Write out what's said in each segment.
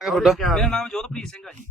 ਤੁਹਾਡਾ? ਮੇਰਾ ਨਾਮ ਜੋਧਪ੍ਰੀਤ ਸਿੰਘ ਆ ਜੀ।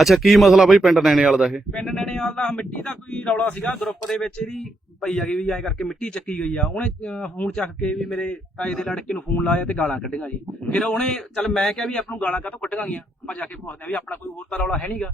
ਅੱਛਾ ਕੀ ਮਸਲਾ ਬਈ ਪਿੰਡ ਨੈਣੇਵਾਲ ਦਾ ਇਹ? ਪਿੰਡ ਨੈਣੇਵਾਲ ਦਾ ਮਿੱਟੀ ਦਾ ਕੋਈ ਰੌਲਾ ਸੀਗਾ ਗਰੁੱਪ ਦੇ ਵਿੱਚ ਇਹਦੀ ਪਈ ਆ ਗਈ ਵੀ ਐਂ ਕਰਕੇ ਮਿੱਟੀ ਚੱਕੀ ਗਈ ਆ। ਉਹਨੇ ਫੋਨ ਚੱਕ ਕੇ ਵੀ ਮੇਰੇ ਤਾਏ ਦੇ ਲੜਕੇ ਨੂੰ ਫੋਨ ਲਾਇਆ ਤੇ ਗਾਲਾਂ ਕੱਢੀਆਂ ਜੀ। ਫਿਰ ਉਹਨੇ ਚੱਲ ਮੈਂ ਕਿਹਾ ਵੀ ਆਪ ਨੂੰ ਗਾਲਾਂ ਕਾਹਤੋਂ ਕੱਢੀਆਂ ਗਈਆਂ ਆਪਾਂ ਜਾ ਕੇ ਪੁੱਛਦੇ ਆ ਵੀ ਆਪਣਾ ਕੋਈ ਹੋਰ ਤਾਂ ਰੌਲਾ ਹੈ ਨਹੀਂਗਾ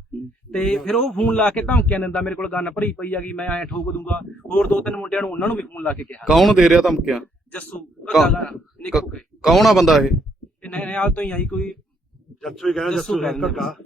ਤੇ ਫਿਰ ਉਹ ਫੋਨ ਲਾ ਕੇ ਧਮਕੀਆਂ ਦਿੰਦਾ ਮੇਰੇ ਕੋਲ ਗੰਨ ਭਰੀ ਪਈ ਆ ਗਈ ਮੈਂ ਐਂ ਠੋਕ ਦੂੰਗਾ। ਹੋਰ ਦੋ ਤਿੰਨ ਮੁੰਡਿਆਂ ਨੂੰ ਉਹਨਾਂ ਨੂੰ ਵੀ ਫੋਨ ਲਾ ਕੇ ਕਿਹਾ। ਕੌਣ ਦੇ ਰਿਹਾ ਧਮਕੀਆਂ? ਜੱਸੂ ਕੌਣ? ਨਿੱਕੂ ਕੇ ਕੌਣ ਆ ਬੰਦਾ ਇਹ? ਇਹ ਨੈਣੇਵਾਲ ਤੋਂ ਹੀ ਆਈ ਕੋਈ ਜੱਸੂ ਹੀ ਕਹਿੰਦਾ ਜੱਸੂ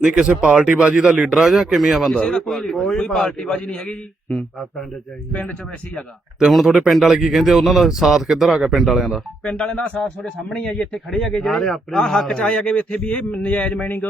ਨਹੀਂ ਕਿਸੇ ਪਾਰਟੀ ਬਾਜੀ ਦਾ ਲੀਡਰ ਆ ਜਾਂ ਕਿਵੇਂ ਆ ਬੰਦਾ? ਕਿਸੇ ਦਾ ਕੋਈ ਕੋਈ ਕੋਈ ਪਾਰਟੀਬਾਜੀ ਨਹੀਂ ਹੈਗੀ ਜੀ। ਆ ਪਿੰਡ ਚ ਆਈ ਪਿੰਡ 'ਚ ਵੈਸੇ ਹੀ ਹੈਗਾ। ਤੇ ਹੁਣ ਤੁਹਾਡੇ ਪਿੰਡ ਵਾਲੇ ਕੀ ਕਹਿੰਦੇ? ਉਹਨਾਂ ਦਾ ਸਾਥ ਕਿੱਧਰ ਆ ਗਿਆ ਪਿੰਡ ਵਾਲਿਆਂ ਦਾ? ਪਿੰਡ ਵਾਲਿਆਂ ਦਾ ਸਾਥ ਤੁਹਾਡੇ ਸਾਹਮਣੇ ਹੀ ਆ ਜੀ ਇੱਥੇ ਖੜੇ ਹੈਗੇ ਸਾਰੇ ਜਿਹੜੇ। ਆਪਣੇ ਆ ਹੱਕ ਨਾਲ ਚ ਆਏ ਹੈਗੇ ਵੀ ਇੱਥੇ ਵੀ ਇਹ ਨਜਾਇਜ਼ ਮਾਈਨਿੰਗ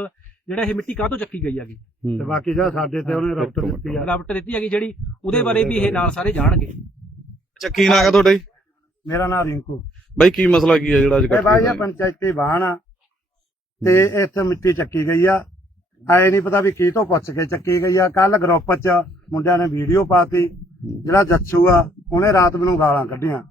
ਜਿਹੜਾ ਇਹ ਮਿੱਟੀ ਕਾਹਤੋਂ ਚੱਕੀ ਗਈ ਹੈਗੀ। ਤੇ ਬਾਕੀ ਜਿਹੜਾ ਸਾਡੇ ਤੇ ਉਹਨੇ ਰਫਤ ਦਿੱਤੀ ਆ। ਰਬਟ ਦਿੱਤੀ ਹੈਗੀ ਜਿਹੜੀ ਉਹਦੇ ਬਾਰੇ ਵੀ ਇਹ ਨਾਲ ਸਾਰੇ ਜਾਣਗੇ। ਅੱਛਾ ਕੀ ਨਾਂ ਹੈ ਤੁਹਾਡਾ ਜੀ? ਮੇਰਾ ਨਾਮ ਰਿੰਕੂ। ਬਾਈ ਕੀ ਮਸਲਾ ਕੀ ਹੈ ਜਿਹੜਾ ਅੱਜ ਇਹ ਬਾਈ ਇਹ ਕੱਲ੍ਹ ਪੰਚਾਇਤੀ ਬਾਣ ਆ। ਤੇ ਇੱਥੇ ਮਿੱਟੀ ਚੱਕੀ ਗਈ ਆ। ਆਏ ਨਹੀਂ ਪਤਾ ਵੀ ਕੀ ਤੋਂ ਪੁੱਛ ਕੇ ਚੱਕੀ ਗਈ ਆ। ਕੱਲ ਗਰੁੱਪ 'ਚ ਮੁੰਡਿਆਂ ਨੇ ਵੀਡੀਓ ਪਾਤੀ ਜਿਹੜਾ ਜੱਸੂ ਆ ਉਹਨੇ ਰਾਤ ਮੈਨੂੰ ਗਾਲਾਂ ਕੱਢੀਆਂ।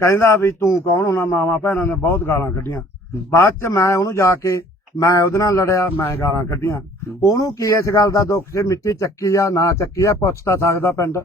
ਕਹਿੰਦਾ ਵੀ ਤੂੰ ਕੌਣ ਹੋਣਾ? ਮਾਵਾ ਭੈਣਾਂ ਨੇ ਬਹੁਤ ਗਾਲਾਂ ਕੱਢੀਆਂ। ਬਾਅਦ 'ਚ ਮੈਂ ਉਹਨੂੰ ਜਾ ਕੇ ਮੈਂ ਉਹਦੇ ਨਾਲ ਲੜਿਆ ਮੈਂ ਗਾਲਾਂ ਕੱਢੀਆਂ। ਉਹਨੂੰ ਕੀ ਇਸ ਗੱਲ ਦਾ ਦੁੱਖ ਸੀ? ਮਿੱਟੀ ਚੱਕੀ ਆ ਨਾ ਚੱਕੀ ਆ ਪੁੱਛ ਤਾਂ ਸਕਦਾ ਪਿੰਡ।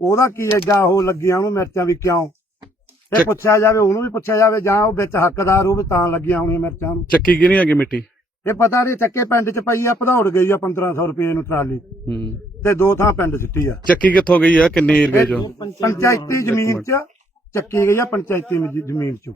ਉਹਦਾ ਕੀ ਏਡਾ ਉਹ ਲੱਗੀਆਂ ਉਹਨੂੰ ਮਿਰਚਾਂ ਵੀ ਕਿਉਂ? ਤੇ ਪੁੱਛਿਆ ਜਾਵੇ ਉਹਨੂੰ ਵੀ ਪੁੱਛਿਆ ਜਾਵੇ ਜਾਂ ਉਹ ਵਿੱਚ ਹੱਕਦਾਰ ਉਹ ਵੀ ਤਾਂ ਲੱਗੀਆਂ ਹੋਣੀਆਂ ਮਿਰਚਾਂ ਨੂੰ। ਚੱਕੀ ਕੀ ਨਹੀਂ ਹੈਗੀ ਮਿੱਟੀ? ਇਹ ਪਤਾ ਨਹੀਂ ਚੱਕੇ ਪਿੰਡ ਚ ਪਈ ਆ ਭਦੌੜ ਗਈ ਆ 1500 ਰੁਪਏ ਨੂੰ ਟਰਾਲੀ। ਤੇ ਦੋ ਥਾਂ ਪਿੰਡ ਸਿੱਟੀ ਆ। ਚੱਕੀ ਕਿੱਥੋਂ ਗਈ ਆ? ਕਿੰਨੇ ਏਰੀਏ ਚੋਂ? ਪੰਚਾਇਤੀ ਜ਼ਮੀਨ ਚ ਚੱਕੀ ਗਈ ਆ ਪੰਚਾਇਤੀ ਜ਼ਮੀਨ ਚ।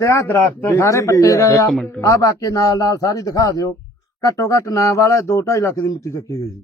ਤੇ ਆ ਦਰਖਤ ਸਾਰੇ ਪੱਟੇ ਗਏ। ਆ। ਆ ਬਾਕੀ ਨਾਲ ਨਾਲ ਸਾਰੀ ਦਿਖਾ ਦਿਓ। ਘੱਟੋ ਘੱਟ ਨਾਂ ਵਾਲਾ 2.5 ਲੱਖ ਦੀ ਮਿੱਟੀ ਚੱਕੀ ਗਈ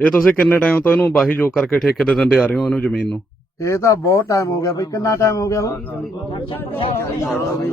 ਇਹ ਤੁਸੀਂ ਕਿੰਨੇ ਟਾਈਮ ਤੋਂ ਇਹਨੂੰ ਬਾਹੀ ਜੋ ਕਰਕੇ ਠੇਕੇ ਦੇ ਦਿੰਦੇ ਆ ਰਹੇ ਹੋ ਇਹਨੂੰ ਜ਼ਮੀਨ ਨੂੰ? ਇਹ ਤਾਂ ਬਹੁਤ ਟਾਈਮ ਹੋ ਗਿਆ ਬਈ ਕਿੰਨਾ ਟਾਈਮ ਹੋ ਗਿਆ ਉਹ?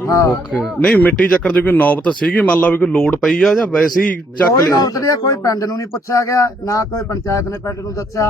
ਹਾਂ ਓਕੇ ਨਹੀਂ ਮਿੱਟੀ ਚੱਕਣ ਦੀ ਕੋਈ ਨੌਬਤ ਸੀਗੀ? ਮੰਨ ਲਾ ਵੀ ਕੋਈ ਲੋਡ ਪਈ ਆ ਜਾਂ ਵੈਸੇ ਹੀ ਚੱਕ ਕੋਈ ਲਿਆ? ਨੌਬਤ ਨਹੀਂ ਹੈ, ਕੋਈ ਪਿੰਡ ਨੂੰ ਨਹੀਂ ਪੁੱਛਿਆ ਗਿਆ ਨਾ ਕੋਈ ਪੰਚਾਇਤ ਨੇ ਪਿੰਡ ਨੂੰ ਦੱਸਿਆ।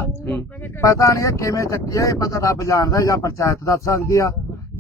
ਪਤਾ ਨਹੀਂ ਇਹ ਕਿਵੇਂ ਚੱਕੀ ਹੈ ਇਹ ਪਤਾ ਰੱਬ ਜਾਣਦਾ ਜਾਂ ਪੰਚਾਇਤ ਦੱਸ ਸਕਦੀ ਆ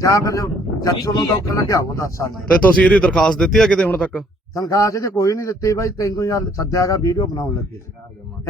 ਜਾਂ ਫਿਰ ਜੋ ਜੱਜੂ ਨੂੰ ਦੁੱਖ ਲੱਗਿਆ ਉਹ ਦੱਸ ਸਕਦਾ ਤੇ ਤੁਸੀਂ ਇਹਦੀ ਦਰਖਾਸਤ ਦਿੱਤੀ ਆ ਕਿਤੇ ਹੁਣ ਤੱਕ? ਤਨਖਾਹ ਚ ਤੇ ਕੋਈ ਨਹੀਂ ਦਿੱਤੀ ਬਾਈ ਤੈਨੂੰ ਯਾਰ ਸੱਦਿਆਗਾ ਵੀਡੀਓ ਬਣਾਉਣ ਲੱਗੇ।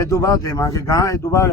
ਇਹ ਤੋਂ ਬਾਅਦ ਦੇਵਾਂਗੇ ਗਾਂ ਇਹ ਤੋਂ ਬਾਅਦ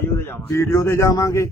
ਵੀਡੀਓ ਦੇ ਜਾਵਾਂਗੇ।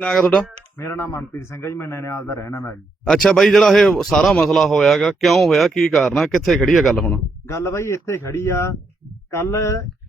ਨਾ ਆ ਤੁਹਾਡਾ? ਮੇਰਾ ਨਾਮ ਮਨਪ੍ਰੀਤ ਸਿੰਘ ਹੈ ਜੀ ਮੈਂ ਨੈਣਿਆਲ ਦਾ ਰਹਿਣਾ ਮੈਂ ਜੀ। ਅੱਛਾ ਬਾਈ ਜਿਹੜਾ ਇਹ ਸਾਰਾ ਮਸਲਾ ਹੋਇਆਗਾ ਕਿਉਂ ਹੋਇਆ ਕੀ ਕਾਰਨ ਆ ਕਿੱਥੇ ਖੜੀ ਆ ਗੱਲ ਹੁਣ? ਗੱਲ ਬਾਈ ਇੱਥੇ ਖੜੀ ਆ ਕੱਲ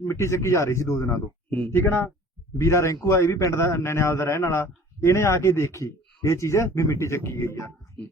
ਮਿੱਟੀ ਚੱਕੀ ਜਾ ਰਹੀ ਸੀ ਦੋ ਦਿਨਾਂ ਤੋਂ। ਹੂੰ। ਠੀਕ ਹੈ ਨਾ? ਵੀਰਾ ਰੈਂਕੂ ਆ ਇਹ ਵੀ ਪਿੰਡ ਦਾ ਨੈਣਿਆਲ ਦਾ ਰਹਿਣ ਵਾਲਾ। ਇਹਨੇ ਆ ਕੇ ਦੇਖੀ ਇਹ ਚੀਜ਼ ਵੀ ਮਿੱਟੀ ਚੱਕੀ ਗਈ ਆ।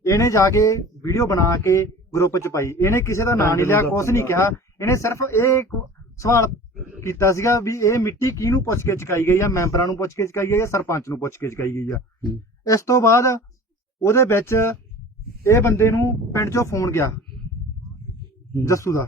ਇਹਨੇ ਜਾ ਕੇ ਵੀਡੀਓ ਬਣਾ ਕੇ ਗਰੁੱਪ ਚ ਪਾਈ। ਇਹਨੇ ਕਿਸੇ ਦਾ ਨਾਂ ਨਹੀਂ ਲਿਆ ਕੁਝ ਨਹੀਂ ਕਿਹਾ। ਇਹਨੇ ਸਿਰਫ ਇਹ ਇੱਕ ਸਵਾਲ ਕੀਤਾ ਸੀਗਾ ਵੀ ਇਹ ਮਿੱਟੀ ਕਿਹਨੂੰ ਪੁੱਛ ਕੇ ਚਕਾਈ ਗਈ ਆ ਮੈਂਬਰਾਂ ਨੂੰ ਪੁੱਛ ਕੇ ਚਕਾਈ ਗਈ ਆ ਸਰਪੰਚ ਨੂੰ ਪੁੱਛ ਕੇ ਚਕਾਈ ਗਈ ਆ। ਇਸ ਤੋਂ ਬਾਅਦ ਉਹਦੇ ਵਿੱਚ ਇਹ ਬੰਦੇ ਨੂੰ ਪਿੰਡ ਚੋਂ ਫੋਨ ਗਿਆ ਜੱਸੂ ਦਾ।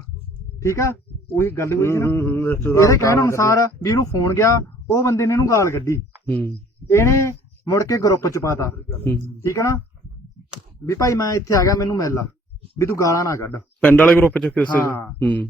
ਠੀਕ ਆ? ਉਹੀ ਗੱਲ ਹੋਈ ਸੀ ਨਾ। ਇਹਦੇ ਕਹਿਣ ਅਨੁਸਾਰ ਵੀ ਇਹਨੂੰ ਫੋਨ ਗਿਆ ਉਹ ਬੰਦੇ ਨੇ ਇਹਨੂੰ ਗਾਲ ਕੱਢੀ। ਹੂੰ। ਇਹਨੇ ਮੁੜ ਕੇ ਗਰੁੱਪ ਚ ਪਾਤਾ। ਠੀਕ ਹੈ ਨਾ? ਵੀ ਭਾਈ ਮੈਂ ਇੱਥੇ ਆ ਗਿਆ ਮੈਨੂੰ ਮਿਲ ਲਾ। ਵੀ ਤੂੰ ਗਾਲਾਂ ਨਾ ਕੱਢ। ਪਿੰਡ ਵਾਲੇ ਗਰੁੱਪ ਚ ਕਿਸੇ। ਹੂੰ।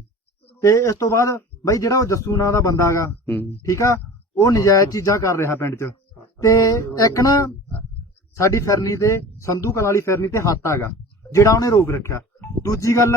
ਤੇ ਇਸ ਤੋਂ ਬਾਅਦ ਬਾਈ ਜਿਹੜਾ ਉਹ ਜੱਸੂ ਨਾਂ ਦਾ ਬੰਦਾ ਹੈਗਾ ਹੂੰ। ਠੀਕ ਆ ਉਹ ਨਜਾਇਜ਼ ਚੀਜ਼ਾਂ ਕਰ ਰਿਹਾ ਪਿੰਡ 'ਚ। ਤੇ ਇੱਕ ਨਾ ਸਾਡੀ ਫਿਰਨੀ ਤੇ ਸੰਧੂ ਕਲਾਂ ਵਾਲੀ ਫਿਰਨੀ ਤੇ ਹੱਥ ਹੈਗਾ ਜਿਹੜਾ ਉਹਨੇ ਰੋਕ ਰੱਖਿਆ। ਦੂਜੀ ਗੱਲ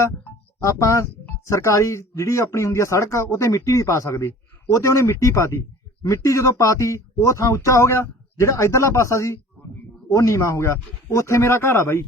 ਆਪਾਂ ਸਰਕਾਰੀ ਜਿਹੜੀ ਆਪਣੀ ਹੁੰਦੀ ਆ ਸੜਕ ਉਹ ਤੇ ਮਿੱਟੀ ਨਹੀਂ ਪਾ ਸਕਦੇ। ਉਹ ਤੇ ਉਹਨੇ ਮਿੱਟੀ ਪਾਤੀ। ਮਿੱਟੀ ਜਦੋਂ ਪਾਤੀ ਉਹ ਥਾਂ ਉੱਚਾ ਹੋ ਗਿਆ ਜਿਹੜਾ ਇਧਰਲਾ ਪਾਸਾ ਸੀ ਉਹ ਨੀਵਾ ਹੋ ਗਿਆ। ਉੱਥੇ ਮੇਰਾ ਘਰ ਆ ਬਾਈ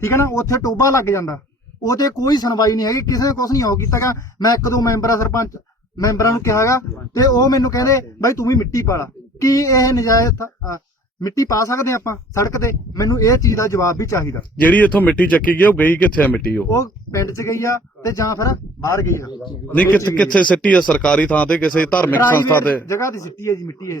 ਠੀਕ ਹੈ ਨਾ? ਉੱਥੇ ਟੋਬਾ ਲੱਗ ਜਾਂਦਾ। ਉਹ ਤੇ ਕੋਈ ਸੁਣਵਾਈ ਨਹੀਂ ਹੈਗੀ ਕਿਸੇ ਨੇ ਕੁਝ ਨਹੀਂ ਹੋ ਕੀਤਾਗਾ ਮੈਂ ਇੱਕ ਦੋ ਮੈਂਬਰਾਂ ਸਰਪੰਚ ਮੈਂਬਰਾਂ ਨੂੰ ਕਿਹਾਗਾ ਤੇ ਉਹ ਮੈਨੂੰ ਕਹਿੰਦੇ ਬਾਈ ਤੂੰ ਵੀ ਮਿੱਟੀ ਪਾ ਲਾ। ਕੀ ਇਹ ਨਜਾਇਜ਼ ਥ- ਅ, ਮਿੱਟੀ ਪਾ ਸਕਦੇ ਆਪਾਂ ਸੜਕ ਤੇ? ਮੈਨੂੰ ਇਹ ਚੀਜ਼ ਦਾ ਜਵਾਬ ਵੀ ਚਾਹੀਦਾ। ਜਿਹੜੀ ਇੱਥੋਂ ਮਿੱਟੀ ਚੱਕੀ ਗਈ ਉਹ ਗਈ ਕਿੱਥੇ ਆ ਮਿੱਟੀ ਉਹ? ਉਹ ਪਿੰਡ 'ਚ ਗਈ ਆ ਤੇ ਜਾਂ ਫਿਰ ਬਾਹਰ ਗਈ ਆ। ਨਹੀਂ ਕਿੱਥੇ ਕਿੱਥੇ ਸਿੱਟੀ ਆ ਸਰਕਾਰੀ ਥਾਂ ਤੇ ਕਿਸੇ ਧਾਰਮਿਕ ਸੰਸਥਾ ਤੇ? Private ਜਗ੍ਹਾ ਦੀ ਸਿੱਟੀ ਹੈ ਜੀ ਮਿੱਟੀ ਇਹ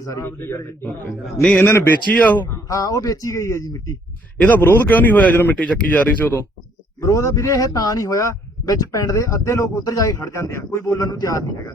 ਸਾਰੀ। ਨਹੀਂ ਇਹਨਾਂ ਨੇ ਵੇਚੀ ਆ ਉਹ? ਹਾਂ ਉਹ ਵੇਚੀ ਗਈ ਹੈ ਜੀ ਮਿੱਟੀ। ਇਹਦਾ ਵਿਰੋਧ ਕਿਉਂ ਨਹੀਂ ਹੋਇਆ ਜਦੋਂ ਮਿੱਟੀ ਚੱਕੀ ਜਾ ਰਹੀ ਸੀ ਉਦੋਂ? ਵਿਰੋਧ ਵੀਰੇ ਇਹ ਤਾਂ ਨਹੀਂ ਹੋਇਆ। ਵਿੱਚ ਪਿੰਡ ਦੇ ਅੱਧੇ ਲੋਕ ਉੱਧਰ ਜਾ ਕੇ ਖੜ ਜਾਂਦੇ ਆ ਕੋਈ ਬੋਲਣ ਨੂੰ ਤਿਆਰ ਨਹੀਂ ਹੈਗਾ।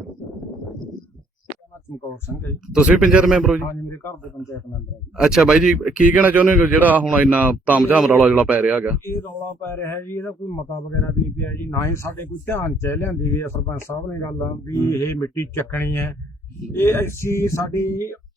ਚਮਕੌਰ ਸਿੰਘ ਹੈ ਜੀ। ਤੁਸੀਂ ਵੀ ਪੰਚਾਇਤ ਮੈਂਬਰ ਹੋ ਜੀ? ਹਾਂਜੀ ਮੇਰੇ ਘਰ ਦੇ ਪੰਚਾਇਤ ਮੈਂਬਰ ਹੈ ਜੀ। ਅੱਛਾ ਬਾਈ ਜੀ ਕੀ ਕਹਿਣਾ ਚਾਹੁੰਦੇ ਹੋ ਜਿਹੜਾ ਹੁਣ ਇੰਨਾ ਤਾਮਝਾਮ ਰੌਲਾ ਜਿਹੜਾ ਪੈ ਰਿਹਾ ਹੈਗਾ? ਇਹ ਰੌਲਾ ਪੈ ਰਿਹਾ ਹੈ ਜੀ ਇਹਦਾ ਕੋਈ ਮਤਾ ਵਗੈਰਾ ਵੀ ਨਹੀਂ ਪਿਆ ਜੀ ਨਾ ਹੀ ਸਾਡੇ ਕੋਈ ਧਿਆਨ ਚ ਲਿਆਂਦੀ ਗਈ ਹੈ ਸਰਪੰਚ ਸਾਹਿਬ ਨੇ ਗੱਲ ਵੀ ਇਹ ਮਿੱਟੀ ਚੱਕਣੀ ਹੈ। ਇਹ ਐਸੀ ਸਾਡੀ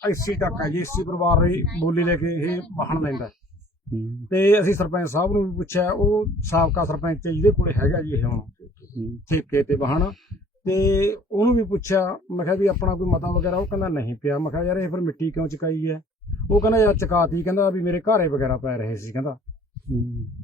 ਐਸੀ ਤੱਕ ਹੈ ਜੀ ਐਸੀ ਪਰਿਵਾਰ ਦੀ ਬੋਲੀ ਲੈ ਕੇ ਇਹ ਵਾਹਣ ਲੈਂਦਾ। ਤੇ ਅਸੀਂ ਸਰਪੰਚ ਸਾਹਿਬ ਨੂੰ ਵੀ ਪੁੱਛਿਆ ਉਹ ਸਾਬਕਾ ਸਰਪੰਚ ਹੈ ਜਿਹਦੇ ਕੋਲੇ ਹੈਗਾ ਜੀ ਇਹ ਹੁਣ। ਠੇਕੇ ਤੇ ਵਾਹਣ। ਤੇ ਉਹਨੂੰ ਵੀ ਪੁੱਛਿਆ ਮੈਂ ਕਿਹਾ ਵੀ ਆਪਣਾ ਕੋਈ ਮਤਾ ਵਗੈਰਾ ਉਹ ਕਹਿੰਦਾ ਨਹੀਂ ਪਿਆ। ਮੈਂ ਕਿਹਾ ਯਾਰ ਇਹ ਫਿਰ ਮਿੱਟੀ ਕਿਉਂ ਚਕਾਈ ਹੈ? ਉਹ ਕਹਿੰਦਾ ਯਾਰ ਚਕਾਤੀ ਕਹਿੰਦਾ ਵੀ ਮੇਰੇ ਘਰੇ ਵਗੈਰਾ ਪੈ ਰਹੇ ਸੀ ਕਹਿੰਦਾ।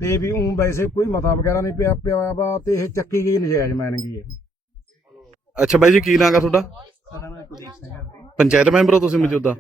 ਤੇ ਵੀ ਉਹ ਵੈਸੇ ਕੋਈ ਮਤਾ ਵਗੈਰਾ ਨਹੀਂ ਪਿਆ ਪਿਆ ਵਾ ਤੇ ਇਹ ਚੱਕੀ ਗਈ ਨਜਾਇਜ਼ ਮੰਨ ਗਈ ਹੈ। ਅੱਛਾ ਬਾਈ ਜੀ ਕੀ ਨਾਂ ਗਾ ਤੁਹਾਡਾ? ਸਾਡਾ ਨਾਮ ਕੁਲਦੀਪ ਸਿੰਘ ਹੈ। ਜੀ ਪੰਚਾਇਤ ਮੈਂਬਰ ਹੋ ਤੁਸੀਂ ਮੌਜੂਦਾ?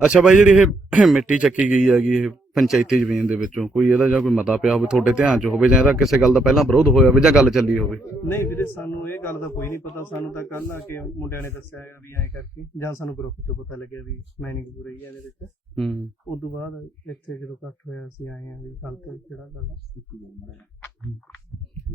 ਅੱਛਾ ਬਾਈ ਜਿਹੜੀ ਇਹ ਮਿੱਟੀ ਚੱਕੀ ਗਈ ਹੈਗੀ ਇਹ ਪੰਚਾਇਤੀ ਜ਼ਮੀਨ ਦੇ ਵਿੱਚੋਂ ਕੋਈ ਇਹਦਾ ਜਾਂ ਕੋਈ ਮਤਾ ਪਿਆ ਹੋਵੇ ਤੁਹਾਡੇ ਧਿਆਨ 'ਚ ਹੋਵੇ ਜਾਂ ਇਹਦਾ ਕਿਸੇ ਗੱਲ ਦਾ ਪਹਿਲਾਂ ਵਿਰੋਧ ਹੋਇਆ ਹੋਵੇ ਜਾਂ ਗੱਲ ਚੱਲੀ ਹੋਵੇ? ਨਹੀਂ ਵੀਰੇ ਸਾਨੂੰ ਇਹ ਗੱਲ ਦਾ ਕੋਈ ਨਹੀਂ ਪਤਾ। ਸਾਨੂੰ ਤਾਂ ਕੱਲ ਆ ਕੇ ਮੁੰਡਿਆਂ ਨੇ ਦੱਸਿਆ ਆ ਵੀ ਐਂ ਕਰਕੇ ਜਾਂ ਸਾਨੂੰ ਗਰੁੱਪ ਚੋਂ ਪਤਾ ਲੱਗਿਆ ਵੀ ਮੈਨਿੰਗ ਹੋ ਰਹੀ ਹੈ ਇਹਦੇ ਵਿੱਚ। ਹੂੰ। ਉਸ ਤੋਂ ਬਾਅਦ ਇੱਥੇ ਜਦੋਂ ਇਕੱਠ ਹੋਇਆ ਅਸੀਂ ਆਏ ਆ ਵੀ ਕੱਲ ਤੋਂ ਕਿਹੜਾ ਗੱਲ ਆ।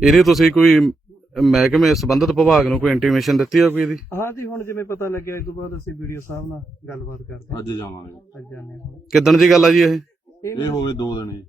ਇਹਦੇ ਤੁਸੀਂ ਕੋਈ ਮਹਿਕਮੇ ਸੰਬੰਧਿਤ ਵਿਭਾਗ ਨੂੰ ਕੋਈ ਇੰਟੀਮੇਸ਼ਨ ਦਿੱਤੀ ਹੈ ਕੋਈ ਇਹਦੀ? ਹਾਂ ਜੀ ਹੁਣ ਜਿਵੇਂ ਪਤਾ ਲੱਗਿਆ ਇਸ ਤੋਂ ਬਾਅਦ ਅਸੀਂ ਵੀਡੀਓ ਸਾਹਿਬ ਨਾਲ ਗੱਲਬਾਤ ਕਰਦੇ ਹਾਂ। ਅੱਜ ਜਾਵਾਂਗੇ। ਅੱਜ ਜਾਣੇ ਕਿੱਦਣ ਦੀ ਗੱਲ ਆ ਜੀ ਇਹ? ਇਹ ਹੋ ਗਏ ਦੋ ਦਿਨ ਹੀ।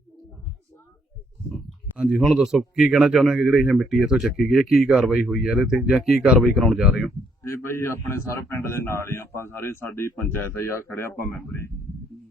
ਹਾਂਜੀ ਹੁਣ ਦੱਸੋ ਕੀ ਕਹਿਣਾ ਚਾਹੁੰਦੇ ਹੋ ਕਿ ਜਿਹੜੀ ਇਹ ਮਿੱਟੀ ਇੱਥੋਂ ਚੱਕੀ ਗਈ ਹੈ ਕੀ ਕਾਰਵਾਈ ਹੋਈ ਹੈ ਇਹਦੇ ਤੇ ਜਾਂ ਕੀ ਕਾਰਵਾਈ ਕਰਾਉਣ ਜਾ ਰਹੇ ਹੋ? ਇਹ ਬਈ ਆਪਣੇ ਸਾਰੇ ਪਿੰਡ ਦੇ ਨਾਲ ਹੀ ਆਪਾਂ ਸਾਰੇ ਸਾਡੀ ਪੰਚਾਇਤ ਆ ਖੜੇ ਆਪਾਂ ਮੈਂਬਰੀ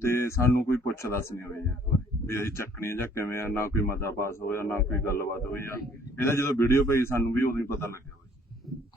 ਤੇ ਸਾਨੂੰ ਕੋਈ ਪੁੱਛ ਦੱਸ ਨਹੀਂ ਹੋਈ ਇਸ ਬਾਰੇ। ਵੀ ਅਸੀਂ ਚੱਕਣੀ ਆ ਜਾਂ ਕਿਵੇਂ ਆ ਨਾ ਕੋਈ ਮਤਾ ਪਾਸ ਹੋਇਆ ਨਾ ਕੋਈ ਗੱਲਬਾਤ ਹੋਈ ਆ। ਇਹਦਾ ਜਦੋਂ ਵੀਡੀਓ ਪਈ ਸਾਨੂੰ ਵੀ ਉਦੋਂ ਹੀ ਪਤਾ ਲੱਗਿਆ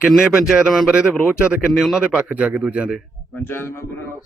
ਕਿੰਨੇ ਪੰਚਾਇਤ ਮੈਂਬਰ ਇਹਦੇ ਵਿਰੋਧ ਚ ਆ ਤੇ ਕਿੰਨੇ ਉਹਨਾਂ ਦੇ ਪੱਖ ਆ ਕੇ ਦੂਜਿਆਂ ਦੇ? ਪੰਚਾਇਤ ਮੈਂਬਰ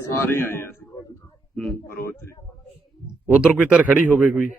ਸਾਰੇ ਆਏ ਆ। ਹੂੰ। ਵਿਰੋਧ ਚ ਉਧਰ ਕੋਈ ਧਰ ਖੜੀ ਹੋਵੇ ਕੋਈ?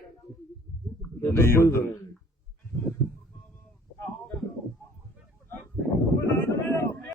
ਨਹੀਂ ਉੱਧਰ।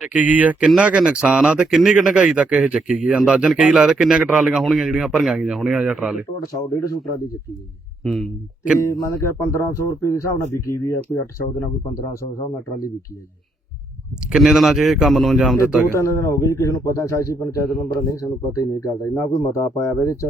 ਚੱਕੀ ਗਈ ਹੈ ਕਿੰਨਾ ਕੁ ਨੁਕਸਾਨ ਆ ਤੇ ਕਿੰਨੀ ਕੁ ਢੰਗਾਈ ਤੱਕ ਇਹ ਚੱਕੀ ਗਈ ਹੈ? ਅੰਦਾਜ਼ਨ ਕੀ ਲੱਗਦਾ ਕਿੰਨੀਆਂ ਕੁ ਟਰਾਲੀਆਂ ਹੋਣਗੀਆਂ ਜਿਹੜੀਆਂ ਭਰੀਆਂ ਗਈਆਂ ਹੋਣਗੀਆਂ ਜਾਂ ਟਰਾਲੇ? ਟੋਟ 100 150 ਟਰਾਲੀ ਚੱਕੀ ਗਈ ਹੈ। ਹੂੰ। ਤੇ ਕਿੰਨ- ਮੰਨ ਕੇ 1500 ਰੁਪਏ ਦੇ ਹਿਸਾਬ ਨਾਲ ਵਿਕੀ ਵੀ ਹੈ ਕੋਈ 800 ਦੇ ਨਾਲ ਕੋਈ 1500 ਦੇ ਹਿਸਾਬ ਨਾਲ ਟਰਾਲੀ ਵਿਕੀ ਹੈ ਜੀ। ਕਿੰਨੇ ਦਿਨਾਂ 'ਚ ਇਹ ਕੰਮ ਨੂੰ ਅੰਜਾਮ ਇਹ ਦਿੱਤਾ ਦੋ ਗਿਆ? ਤਿੰਨ ਦਿਨ ਹੋ ਗਏ ਜੀ ਕਿਸੇ ਨੂੰ ਪਤਾ ਸਾਈਸੀ ਪੰਚਾਇਤ ਮੈਂਬਰ ਨਹੀਂ ਸਾਨੂੰ ਪਤਾ ਹੀ ਨਹੀਂ ਗੱਲ ਦਾ ਜੀ। ਨਾ ਕੋਈ ਮਤਾ ਪਾਇਆ ਵਾ ਇਹਦੇ ਚ।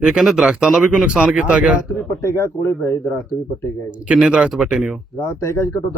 ਇਹ ਕਹਿੰਦੇ ਦਰਖਤਾਂ ਦਾ ਵੀ ਕੋਈ ਨੁਕਸਾਨ ਕੀਤਾ ਗਿਆ? ਦਰਖਤ ਵੀ ਪੱਟੇ ਗਏ ਕੋਲੇ ਪਏ ਦਰਖਤ ਵੀ ਪੱਟੇ ਗਏ ਜੀ। ਕਿੰਨੇ ਦਰਖਤ ਪੱਟੇ ਨੇ ਉਹ? ਦਰਖਤ ਹੈਗਾ ਜੀ ਘੱਟੋ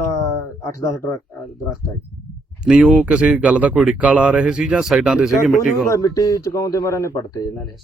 8-10 ਦਰਖਤ ਹੈ। ਨਹੀਂ ਉਹ ਕਿਸੇ ਗੱਲ ਦਾ ਕੋਈ ਡਿੱਕਾ ਲਾ ਰਹੇ ਸੀ ਜਾਂ ਸਾਈਡਾਂ ਤੇ ਸੀਗੀ ਮਿੱਟੀ ਕੋਲ? ਮਿੱਟੀ ਚਕਾਉਣ ਦੇ ਮਾਰੇ ਨੇ ਪੜਤੇ ਇਹਨਾਂ ਨੇ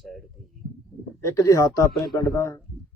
ਇੱਕ ਜੀ ਹੱਥ ਆਪਣੇ ਪਿੰਡ ਦਾ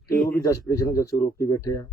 ਤੇ ਉਹ ਵੀ ਜਸਪ੍ਰੀਤ ਸਿੰਘ ਜੱਸੂ ਰੋਕੀ ਬੈਠੇ ਆ।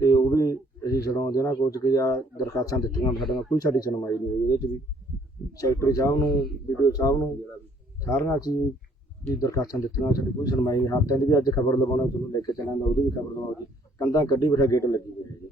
ਤੇ ਉਹ ਵੀ ਅਸੀਂ ਛਡਾਉਂਦੇ ਨਾ ਕੁਝ ਕਿ ਆ ਦਰਖਾਸਤਾਂ ਦਿੱਤੀਆਂ ਸਾਡੀਆਂ ਕੋਈ ਸਾਡੀ ਸੁਣਵਾਈ ਨਹੀਂ ਹੋਈ ਇਹਦੇ ਚ ਵੀ। ਸੈਕਟਰੀ ਸਾਹਿਬ ਨੂੰ ਵੀਡੀਓ ਸਾਹਿਬ ਨੂੰ ਸਾਰੀਆਂ ਚੀਜ਼ ਦੀ ਦਰਖਾਸਤਾਂ ਦਿੱਤੀਆਂ ਸਾਡੀ ਕੋਈ ਸੁਣਵਾਈ ਨਹੀਂ। ਹੱਥਾਂ ਦੀ ਵੀ ਅੱਜ ਖਬਰ ਲਵਾਉਣਾ ਤੁਹਾਨੂੰ ਲੈ ਕੇ ਚੱਲਾਂਗਾ ਉਹਦੀ ਵੀ ਖਬਰ ਲਵਾਓ ਜੀ ਕੰਧਾਂ ਕੱਢੀ ਬਿਠਾ ਗੇਟ ਲੱਗੀ ਹੋਈ ਹੈ ਜੀ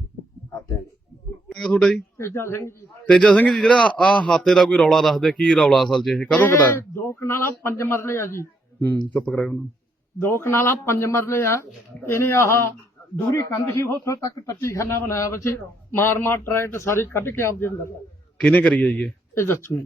ਹੱਥਾਂ ਦੀ ਤੁਹਾਡਾ ਜੀ? ਤੇਜਾ ਸਿੰਘ ਜੀ। ਜਿਹੜਾ ਆ ਹਾਤੇ ਦਾ ਕੋਈ ਰੌਲਾ ਦੱਸਦੇ ਕੀ ਰੌਲਾ ਅਸਲ 'ਚ ਇਹ? ਕਦੋਂ ਕਦਾ ਇਹ ਦੋ ਕਨਾਲਾ ਪੰਜ ਮਰਲੇ ਆ ਜੀ। ਹੂੰ ਚੁੱਪ ਕਰਾਓ ਉਹਨਾਂ ਨੂੰ। ਦੋ ਕਨਾਲਾ ਪੰਜ ਮਰਲੇ ਆ। ਇਹਨੇ ਆਹ ਦੂਰੀ ਕੰਧ ਸੀ ਉੱਥੋਂ ਤੱਕ ਟੱਟੀ ਖਾਨਾ ਬਣਾਇਆ ਵਾ ਸੀ। ਮਾਰ ਮਾਰ ਟਰੈਕਟ ਸਾਰੀ ਕੱਢ ਕੇ ਆਪਦੇ ਅੰਦਰ ਕਿਹਨੇ ਕਰੀ ਹੈ ਜੀ ਇਹ? ਇਹ ਦੱਸੂ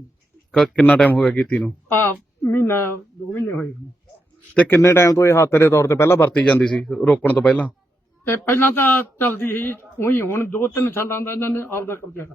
ਕ- ਕਿੰਨਾ ਟਾਈਮ ਹੋ ਗਿਆ ਕੀਤੀ ਨੂੰ? ਆ ਮਹੀਨਾ ਦੋ ਮਹੀਨੇ ਹੋਏ ਹੋਣੇ। ਤੇ ਕਿੰਨੇ ਟਾਈਮ ਤੋਂ ਇਹ ਹਾਤੇ ਦੇ ਤੌਰ ਤੇ ਪਹਿਲਾਂ ਵਰਤੀ ਜਾਂਦੀ ਸੀ ਰੋਕਣ ਤੋਂ ਪਹਿਲਾਂ? ਤੇ ਪਹਿਲਾਂ ਤਾਂ ਚਲਦੀ ਸੀ ਉਹੀ ਹੁਣ ਦੋ ਤਿੰਨ ਸਾਲਾਂ ਦਾ ਇਹਨਾਂ ਨੇ ਆਪਦਾ ਕਬਜ਼ਾ ਕਰ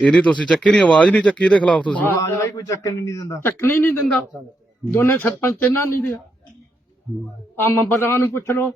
ਇਹਦੀ ਤੁਸੀਂ ਚੱਕੀ ਨਹੀਂ ਆਵਾਜ਼ ਨਹੀਂ ਚੱਕੀ ਇਹਦੇ ਖਿਲਾਫ ਤੁਸੀਂ? ਆਵਾਜ਼ ਬਾਈ ਕੋਈ ਚੱਕਣ ਨਹੀਂ ਦਿੰਦਾ। ਚੱਕਣੀ ਨਹੀਂ ਦਿੰਦਾ। ਦੋਨੇ ਸਰਪੰਚ ਇਹਨਾਂ ਨਹੀਂ ਦੇ ਆ। ਮੰਬਰਾਂ ਨੂੰ ਪੁੱਛ ਲਓ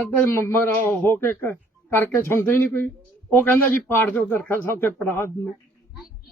ਅੱਧੇ ਮੰਬਰ ਹੋ ਕੇ ਕ- ਕਰਕੇ ਸੁਣਦੇ ਹੀ ਨਹੀਂ ਕੋਈ। ਉਹ ਕਹਿੰਦਾ ਜੀ ਪਾੜ ਦੇ ਦਰਖਾਸਤ ਉੱਤੇ ਪੜਾ ਦਿੰਦੇ।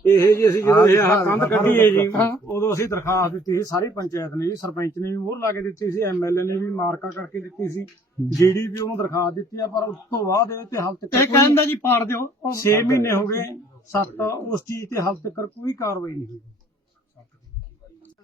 ਇਹ ਜੀ ਅਸੀਂ ਜਦੋਂ ਇਹ ਆਹ ਕੰਧ ਕੱਢੀ ਹੈ ਜੀ। ਉਦੋਂ ਅਸੀਂ ਦਰਖਾਸਤ ਦਿੱਤੀ ਸੀ ਸਾਰੀ ਪੰਚਾਇਤ ਨੇ ਜੀ ਸਰਪੰਚ ਨੇ ਵੀ ਮੋਹਰ ਲਾ ਕੇ ਦਿੱਤੀ ਸੀ ਐਮਐਲਏ ਨੇ ਵੀ ਮਾਰਕਾ ਕਰਕੇ ਦਿੱਤੀ ਸੀ ਜੀਡੀ ਵੀ ਉਹਨੂੰ ਦਰਖਾਸਤ ਦਿੱਤੀ ਆ ਪਰ ਉਸ ਤੋਂ ਬਾਅਦ ਇਹ ਤੇ ਹਾਲ ਤੱਕ ਇਹ ਕਹਿੰਦਾ ਜੀ ਪਾੜ ਦਿਓ। ਉਹ 6 ਮਹੀਨੇ ਹੋ ਗਏ ਸੱਤ ਉਸ ਚੀਜ਼ ਤੇ ਹਾਲ ਤੱਕ ਕੋਈ ਕਾਰਵਾਈ ਨਹੀਂ ਹੋਈ।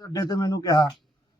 ਅੱਡੇ ਤੇ ਮੈਨੂੰ ਕਿਹਾ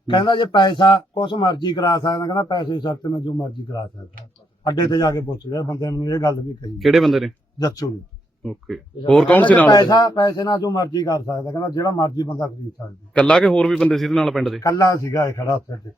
ਕਹਿੰਦਾ ਜੇ ਪੈਸਾ ਕੁਛ ਮਰਜ਼ੀ ਕਰਾ ਸਕਦਾ ਕਹਿੰਦਾ ਪੈਸੇ ਸ਼ਰਤ ਮੈਂ ਜੋ ਮਰਜ਼ੀ ਕਰਾ ਸਕਦਾ। ਅੱਡੇ ਤੇ ਜਾ ਕੇ ਪੁੱਛ ਲਿਆ ਬੰਦੇ ਮੈਨੂੰ ਇਹ ਗੱਲ ਵੀ ਕਹੀ। ਕਿਹੜੇ ਬੰਦੇ ਨੇ? ਜੱਸੂ ਨੇ। ਓਕੇ। ਹੋਰ ਕੌਣ ਸੀ ਨਾਲ ਪੈਸਾ ਪੈਸੇ ਨਾਲ ਜੋ ਮਰਜ਼ੀ ਕਰ ਸਕਦਾ ਕਹਿੰਦਾ ਜਿਹੜਾ ਮਰਜ਼ੀ ਬੰਦਾ ਖਰੀਦ ਸਕਦਾ। ਕੱਲਾ ਕੇ ਹੋਰ ਵੀ ਬੰਦੇ ਸੀ ਇਹਦੇ ਨਾਲ ਪਿੰਡ ਦੇ? ਕੱਲਾ ਸੀਗਾ ਇਹ ਖੜਾ ਉੱਥੇ ਤੇ।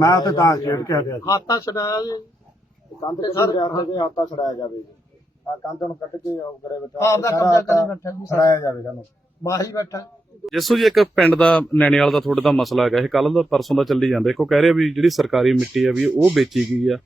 ਮੈਂ ਉੱਥੇ ਤਾਂ ਛੇੜ ਕੇ ਹਟਿਆ ਸੀ। ਖਾਤਾ ਛਡਾਇਆ ਜੀ। ਕੰਧ ਤੇ ਸਰ ਕੇ ਹਾਤਾ ਛੜਾਇਆ ਜਾਵੇ ਆ ਕੰਧ ਨੂੰ ਕੱਢ ਕੇ ਉਹ ਕਰੇ ਵਿੱਚ ਆਪਦਾ ਕਬਜ਼ਾ ਕਰੀ ਬੈਠਾ ਜੀ ਛੜਾਇਆ ਜਾਵੇ ਸਾਨੂੰ। ਬਾਹੀ ਬੈਠਾ। ਜਿਸੋ ਜੀ ਇੱਕ ਪਿੰਡ ਦਾ ਨੈਣੇਵਾਲ ਦਾ ਤੁਹਾਡੇ ਦਾ ਮਸਲਾ ਹੈਗਾ। ਇਹ ਕੱਲ ਦਾ ਪਰਸੋਂ ਦਾ ਚੱਲੀ ਜਾਂਦਾ। ਇੱਕੋ ਕਹਿ ਰਿਹਾ ਵੀ ਜਿਹੜੀ ਸਰਕਾਰੀ ਮਿੱਟੀ ਆ ਵੀ ਉਹ ਵੇਚੀ ਗਈ ਆ।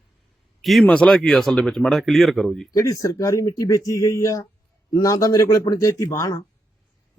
ਕੀ ਮਸਲਾ ਕੀ ਅਸਲ ਦੇ ਵਿੱਚ? ਮਾੜਾ ਕਲੀਅਰ ਕਰੋ ਜੀ। ਜਿਹੜੀ ਸਰਕਾਰੀ ਮਿੱਟੀ ਵੇਚੀ ਗਈ ਆ ਨਾ ਤਾਂ ਮੇਰੇ ਕੋਲੇ ਪੰਚਾਇਤੀ ਬਾਣ ਆ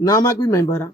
ਨਾ ਮੈਂ ਕੋਈ ਮੈਂਬਰ ਆ।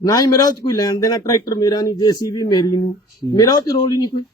ਨਾ ਹੀ ਮੇਰਾ ਉਹ ਚ ਕੋਈ ਲੈਣ ਦੇਣਾ ਟਰੈਕਟਰ ਮੇਰਾ ਨਹੀਂ ਜੀਸੀਬੀ ਮੇਰੀ ਨਹੀਂ ਮੇਰਾ ਉਹ ਚ ਰੋਲ ਹੀ ਨਹੀਂ ਕੋਈ।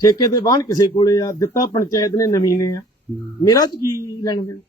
ਠੇਕੇ ਤੇ ਬਾਣ ਕਿਸੇ ਕੋਲੇ ਆ ਦਿੱਤਾ ਪੰਚਾਇਤ ਨੇ ਨਵੀਨੇ ਆ। ਮੇਰਾ ਚ ਕੀ ਲੈਣ ਦੇਣਾ?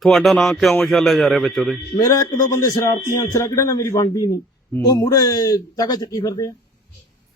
ਤੁਹਾਡਾ ਨਾਂ ਕਿਉਂ ਛਾਲਿਆ ਜਾ ਰਿਹਾ ਵਿੱਚ ਉਹਦੇ? ਮੇਰਾ ਇੱਕ ਦੋ ਬੰਦੇ ਸ਼ਰਾਰਤੀ ਅਨਸਰ ਆ ਕਿਹੜਾ ਨਾ ਮੇਰੀ ਬਣਦੀ ਨਹੀਂ। ਉਹ ਮੂਰੇ ਜਗ੍ਹਾ ਚੱਕੀ ਫਿਰਦੇ ਆ।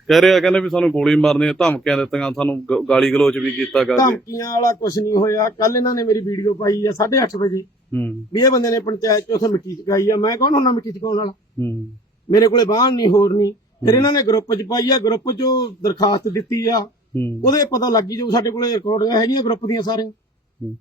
ਕਹਿ ਰਿਹਾ ਕਹਿੰਦੇ ਵੀ ਸਾਨੂੰ ਗੋਲੀ ਮਾਰਨੀ ਆ ਧਮਕੀਆਂ ਦਿੱਤੀਆਂ ਸਾਨੂੰ ਗ- ਗਾਲੀ ਗਲੋਚ ਵੀ ਕੀਤਾ ਕਰਦੇ। ਧਮਕੀਆਂ ਵਾਲਾ ਕੁਝ ਨਹੀਂ ਹੋਇਆ। ਕੱਲ ਇਹਨਾਂ ਨੇ ਮੇਰੀ ਵੀਡੀਓ ਪਾਈ ਆ 8:30 ਵਜੇ। ਹੂੰ। ਵੀ ਇਹ ਬੰਦੇ ਨੇ ਪੰਚਾਇਤ ਚ ਉੱਥੇ ਮਿੱਟੀ ਚਕਾਈ ਆ। ਮੈਂ ਕੌਣ ਹੁੰਨਾ ਮਿੱਟੀ ਚਕਾਉਣ ਵਾਲਾ? ਹੂੰ। ਮੇਰੇ ਕੋਲੇ ਬਾਹਰ ਨਹੀਂ ਹੋਰ ਨਹੀਂ। ਫਿਰ ਇਹਨਾਂ ਨੇ ਗਰੁੱਪ 'ਚ ਪਾਈ ਆ ਗਰੁੱਪ 'ਚੋਂ ਦਰਖਾਸਤ ਦਿੱਤੀ ਆ। ਹੂੰ। ਉਹਦੇ ਪਤਾ ਲੱਗੀ ਜੋ ਸਾਡੇ ਕੋਲੇ ਰਿਕਾਰਡਿੰਗਾਂ ਹੈਗੀਆਂ ਗਰੁੱਪ ਦੀਆਂ ਸਾਰੀਆਂ।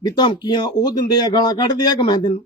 ਵੀ ਧਮਕੀਆਂ ਉਹ ਦਿੰਦੇ ਆ ਗਾਲਾਂ ਕੱਢਦੇ ਆ ਕਿ ਮੈਂ ਦਿੰਦਾ।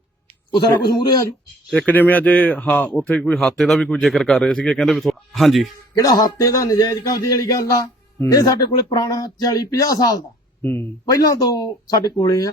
ਉਹ ਸਾਰਾ ਕੁਝ ਮੂਰੇ ਆ ਜੂ ਇੱਕ ਜਿਵੇਂ ਅੱਜ ਇਹ, ਹਾਂ ਉੱਥੇ ਕੋਈ ਹਾਤੇ ਦਾ ਵੀ ਕੋਈ ਜ਼ਿਕਰ ਕਰ ਰਹੇ ਸੀਗੇ ਕਹਿੰਦੇ ਵੀ ਥੋ- ਹਾਂਜੀ। ਕਿਹੜਾ ਹੱਤੇ ਦਾ ਨਜਾਇਜ਼ ਕਬਜ਼ੇ ਵਾਲੀ ਗੱਲ ਆ ਹੂੰ। ਇਹ ਸਾਡੇ ਕੋਲੇ ਪੁਰਾਣਾ 40 50 ਸਾਲ ਦਾ। ਹੂੰ। ਪਹਿਲਾਂ ਤੋਂ ਸਾਡੇ ਕੋਲੇ ਆ।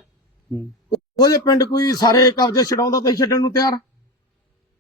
ਹੂੰ। ਉਹ ਜੇ ਪਿੰਡ ਕੋਈ ਸਾਰੇ ਕਬਜ਼ੇ ਛਡਾਉਂਦਾ ਤਾਂ ਛੱਡਣ ਨੂੰ ਤਿਆਰ ਆ।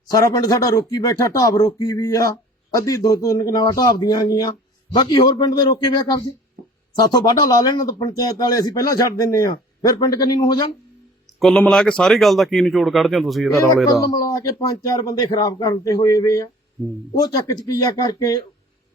ਸਾਰਾ ਪਿੰਡ ਸਾਡਾ ਰੋਕੀ ਬੈਠਾ ਢਾਬ ਰੋਕੀ ਵੀ ਆ। ਅੱਧੀ ਦੋ ਤਿੰਨ ਕਨਾਲਾ ਢਾਬ ਦੀਆਂ ਗਈਆਂ। ਬਾਕੀ ਹੋਰ ਪਿੰਡ ਦੇ ਰੋਕੇ ਵਿਆ ਕਬਜ਼ੇ। ਸਾਥੋਂ ਵਾਢਾ ਲਾ ਲੈਣ ਤਾਂ ਪੰਚਾਇਤ ਵਾਲੇ ਅਸੀਂ ਪਹਿਲਾਂ ਛੱਡ ਦਿੰਨੇ ਆ। ਫਿਰ ਪਿੰਡ ਕੰਨੀ ਨੂੰ ਹੋ ਜਾਣ। ਕੁੱਲ ਮਿਲਾ ਕੇ ਸਾਰੀ ਗੱਲ ਦਾ ਕੀ ਨਿਚੋੜ ਕੱਢਦੇ ਹੋ ਤੁਸੀਂ ਇਹਦਾ ਇਹ ਰੌਲੇ ਦਾ? ਕੁੱਲ ਮਿਲਾ ਕੇ ਪੰਜ ਚਾਰ ਬੰਦੇ ਖਰਾਬ ਕਰਨ ਤੇ ਹੋਏ ਵੇ ਆ। ਉਹ ਚੱਕ ਚਕੀਆ ਕਰਕੇ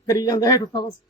ਕਰੀ ਜਾਂਦੇ ਹੈ ਠੁੱਟਾ ਬਸ।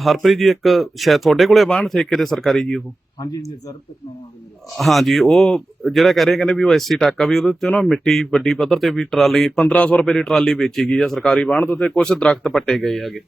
ਹਰਪ੍ਰੀਤ ਜੀ ਇੱਕ ਸ਼ਾਇਦ ਤੁਹਾਡੇ ਕੋਲੇ ਬਾਣ ਠੇਕੇ ਤੇ ਸਰਕਾਰੀ ਜੀ ਉਹ? ਹਾਂਜੀ ਰਿਜ਼ਰਵ ਮੈਂ ਹਾਂਜੀ ਉਹ ਜਿਹੜਾ ਕਹਿ ਰਹੇ ਕਹਿੰਦੇ ਵੀ ਉਹ ਐਸੀ ਟਾਕਾ ਵੀ ਉਹਦੇ ਤੇ ਨਾ ਮਿੱਟੀ ਵੱਡੀ ਪੱਧਰ ਤੇ ਵੀ ਟਰਾਲੀ 1500 ਰੁਪਏ ਦੀ ਟਰਾਲੀ ਵੇਚੀ ਗਈ ਆ ਸਰਕਾਰੀ ਬਾਣ ਤੋਂ ਤੇ ਕੁਝ ਦਰਖਤ ਪੱਟੇ ਗਏ ਹੈਗੇ।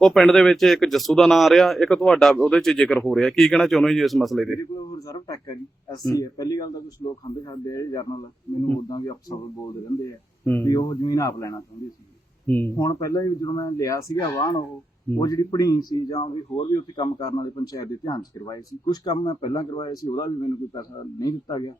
ਉਹ ਪਿੰਡ ਦੇ ਵਿੱਚ ਇੱਕ ਜੱਸੂ ਦਾ ਨਾਂ ਆ ਰਿਹਾ ਇੱਕ ਤੁਹਾਡਾ ਉਹਦੇ 'ਚ ਜ਼ਿਕਰ ਹੋ ਰਿਹਾ। ਕੀ ਕਹਿਣਾ ਚਾਹੁੰਦੇ ਹੋ ਜੀ ਇਸ ਮਸਲੇ ਤੇ? ਮੇਰੇ ਕੋਲ ਰਿਜ਼ਰਵ ਟੈਕ ਹੈ ਜੀ ਐਸਸੀ ਹੈ। ਪਹਿਲੀ ਗੱਲ ਤਾਂ ਕੁਝ ਲੋਕ ਖਾਂਦੇ ਖਾਂਦੇ ਆ ਜਰਨਲ ਮੈਨੂੰ ਉਦਾਂ ਵੀ ਅਫਸਰ ਬੋਲਦੇ ਰਹਿੰਦੇ ਆ ਵੀ ਉਹ ਜ਼ਮੀਨ ਆਪ ਲੈਣਾ ਚਾਹੁੰਦੀ ਸੀ। ਹੁਣ ਪਹਿਲਾਂ ਹੀ ਜਦੋਂ ਮੈਂ ਲਿਆ ਸੀਗਾ ਵਾਹਨ ਉਹ ਉਹ ਜਿਹੜੀ ਪੜੀਂ ਸੀ ਜਾਂ ਵੀ ਹੋਰ ਵੀ ਉੱਥੇ ਕੰਮ ਕਰਨ ਵਾਲੇ ਪੰਚਾਇਤ ਦੇ ਧਿਆਨ 'ਚ ਕਰਵਾਏ ਸੀ। ਕੁਝ ਕੰਮ ਮੈਂ ਪਹਿਲਾਂ ਕਰਵਾਏ ਸੀ ਉਹਦਾ ਵੀ ਮੈਨੂੰ ਕੋਈ ਪੈਸਾ ਨਹੀਂ ਦਿੱਤਾ ਗਿਆ।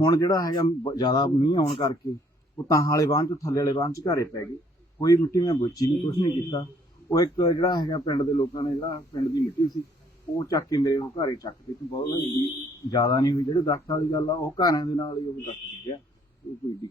ਹੁਣ ਜਿਹੜਾ ਹੈਗਾ ਜ਼ਿਆਦਾ ਮੀਂਹ ਆਉਣ ਕਰਕੇ ਉਹ ਤਾਂ ਵਾਲੇ ਬਾਂਹ 'ਚ ਥੱਲੇ ਵਾਲੇ ਬਾਂਹ 'ਚ ਘਾਰੇ ਪੈ ਗਏ। ਕੋਈ ਮਿੱਟੀ ਮੈਂ ਬੋਚੀ ਨਹੀਂ ਕੁਝ ਨਹੀਂ ਕੀਤਾ। ਉਹ ਇੱਕ ਜਿਹੜਾ ਹੈਗਾ ਪਿੰਡ ਦੇ ਲੋਕਾਂ ਨੇ ਜਿਹੜਾ ਪਿੰਡ ਦੀ ਮਿੱਟੀ ਸੀ ਉਹ ਚੱਕ ਕੇ ਮੇਰੇ ਉਹ ਘਰੇ ਚੱਕ ਦਿੱਤੀ ਬਹੁਤ ਵੱਡੀ ਜ਼ਿਆਦਾ ਨਹੀਂ ਹੋਈ ਜਿਹੜੇ ਦਰਖਤ ਵਾਲੀ ਗੱਲ ਆ ਉਹ ਘਰਾਂ ਦੇ ਨਾਲ ਹੀ ਉਹ ਦਰਖਤ ਗਿਆ ਉਹ ਕੋਈ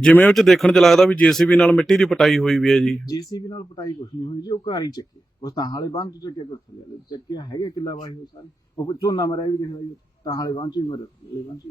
ਜਿਵੇਂ ਉਹ 'ਚ ਦੇਖਣ 'ਚ ਲੱਗਦਾ ਵੀ ਜੀਸੀਬੀ ਨਾਲ ਮਿੱਟੀ ਦੀ ਪਟਾਈ ਹੋਈ ਵੀ ਹੈ ਜੀ। ਜੀਸੀਬੀ ਨਾਲ ਪਟਾਈ ਕੁਛ ਨਹੀਂ ਹੋਈ ਜੀ ਉਹ ਘਰ ਹੀ ਚੱਕੇ ਉਸ ਤਾਂ ਹਾਲੇ ਬੰਦ ਚ ਚੱਕੇ ਕੁਛ ਥੱਲੇ ਚੱਕਿਆ ਹੈਗੇ ਕਿੱਲਾ ਵਾਹੀ ਹੋਏ ਸਾਰੇ। ਉਹ ਝੋਨਾ ਮਰਿਆ ਵੀ ਦਿਖਦਾ ਜੀ ਤਾਂ ਹਾਲੇ ਬੰਦ ਚ ਵੀ ਮਰੇ ਥੱਲੇ ਬੰਦ ਚ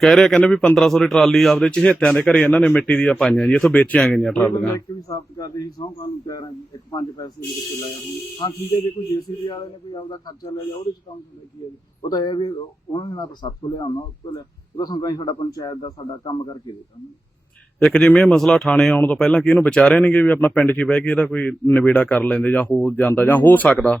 ਕਹਿ ਰਹੇ ਕਹਿੰਦੇ ਵੀ 1500 ਦੀ ਟਰਾਲੀ ਆਪਦੇ ਚਹੇਤਿਆਂ ਦੇ ਘਰੇ ਇਹਨਾਂ ਨੇ ਮਿੱਟੀ ਦੀਆਂ ਪਾਈਆਂ ਜੀ ਇੱਥੋਂ ਵੇਚੀਆਂ ਗਈਆਂ ਟਰਾਲੀਆਂ। ਇੱਕ ਵੀ ਸਾਬਤ ਕਰਦੇ ਸੀ ਸੌਂ ਕਾਨੂੰ ਕਹਿ ਰਹੇ ਇੱਕ ਪੰਜ ਪੈਸੇ ਵੀ ਕਿੱਥੇ ਲਾਇਆ ਹੁਣ ਹਾਂ ਠੀਕ ਹੈ ਜੇ ਕੋਈ ਜੀਸੀਬੀ ਵਾਲੇ ਨੇ ਕੋਈ ਆਪਦਾ ਖਰਚਾ ਲੈ ਜਾ ਉਹਦੇ ਚ ਕੰਮ ਲੈ ਕੀ ਹੈ ਜੀ? ਉਹ ਤਾਂ ਇਹ ਵੀ ਉਹਨਾਂ ਨੇ ਨਾ ਤਾਂ ਤੋਂ ਲਿਆਉਣਾ ਉਸ ਤੋਂ ਲਿਆ। ਉਹ ਤਾਂ ਸੰਗਾਈ ਸਾਡਾ ਪੰਚਾਇਤ ਦਾ ਸਾਡਾ ਕੰਮ ਕਰਕੇ ਦੇਤਾ ਇੱਕ ਜਿਵੇਂ ਇਹ ਮਸਲਾ ਥਾਣੇ ਆਉਣ ਤੋਂ ਪਹਿਲਾਂ ਕਿ ਇਹਨੂੰ ਵਿਚਾਰਿਆ ਨਹੀਂ ਕਿ ਵੀ ਆਪਣਾ ਪਿੰਡ 'ਚ ਹੀ ਬਹਿ ਕੇ ਇਹਦਾ ਕੋਈ ਨਿਬੇੜਾ ਕਰ ਲੈਂਦੇ ਜਾਂ ਹੋ ਜਾਂਦਾ ਜਾਂ ਹੋ ਸਕਦਾ।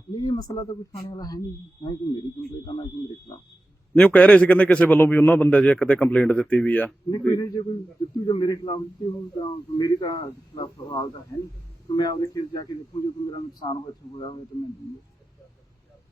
ਨਹੀਂ ਇਹ ਮਸਲਾ ਤਾਂ ਕੋਈ ਥਾਣੇ ਵਾਲਾ ਹੈ ਨਹੀਂ ਜੀ। ਨਾ ਹੀ ਕੋਈ ਮੇਰੀ ਕੰਪਲੇਂਟ ਆ ਨਾ ਹੀ ਕੋਈ ਮੇਰੇ ਖਿਲਾਫ। ਨਹੀਂ, ਉਹ ਕਹਿ ਰਹੇ ਸੀ, ਕਹਿੰਦੇ ਕਿਸੇ ਵੱਲੋਂ ਵੀ ਉਹਨਾਂ ਬੰਦੇ 'ਚ ਇੱਕ ਤੇ ਕੰਪਲੇਂਟ ਦਿੱਤੀ ਵੀ ਆ। ਨਹੀਂ, ਕੋਈ ਨਹੀਂ, ਜੇ ਕੋਈ ਦਿੱਤੀ ਜੋ ਮੇਰੇ ਖਿਲਾਫ ਦਿੱਤੀ ਹੋਊ, ਤਾਂ ਮੇਰੀ ਤਾਂ ਖਿਲਾਫ ਸਵਾਲ ਤਾਂ ਹੈ ਨਹੀਂ। ਤੇ ਮੈਂ ਆਪਦੇ ਖੇਤ ਜਾ ਕੇ ਦੇਖੂ, ਜੇ ਮੇਰਾ ਨੁਕਸਾਨ ਹੋਇਆ ਹੋਇਆ ਤਾਂ ਮੈਂ ਦੂੰਗਾ